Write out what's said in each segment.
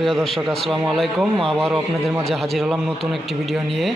প্রিয় দর্শক, আসসালামু আলাইকুম। আবারও আপনাদের মাঝে হাজির হলাম নতুন একটি ভিডিও নিয়ে।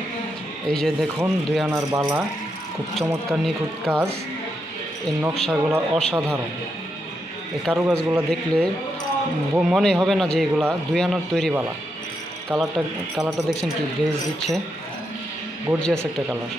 এই যে দেখুন, দুই আনার বালা, খুব চমৎকার নিখুঁত কাজ। এই নকশাগুলো অসাধারণ। এই কারুকাজগুলো দেখলে মনে হবে না যে এগুলা দুই আনার তৈরি বালা। কালারটা কালারটা দেখছেন কি? গ্লেজ দিচ্ছে। গর্জিয়াস একটা কালার।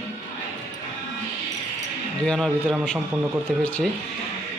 দুই আনার ভিতরে আমরা সম্পূর্ণ করতে পেরেছি।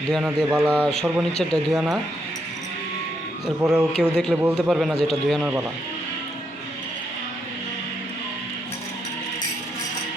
দুই আনা দিয়ে বালা সর্বনিচেরটাই দুই আনা। এরপরেও কেউ দেখলে বলতে পারবে না যে এটা দুই আনার বালা।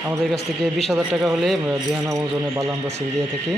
আমাদের কাছ থেকে বিশ হাজার টাকা হলে আমরা দুই আনা ওজনের বালা আমরা সেল দিয়ে থাকি।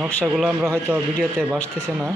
নকশাগুলো আমরা হয়তো ভিডিওতে বাসতেছে না,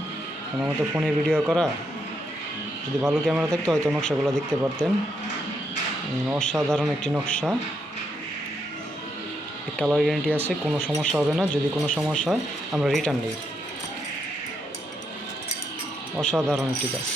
কারণ আমাদের ফোনে ভিডিও করা। যদি ভালো ক্যামেরা থাকতো হয়তো নকশাগুলো দেখতে পারতেন। অসাধারণ একটি নকশা। কালার গ্যারেন্টি আছে, কোনো সমস্যা হবে না। যদি কোনো সমস্যা হয়, আমরা রিটার্ন নিই অসাধারণ একটি কাজ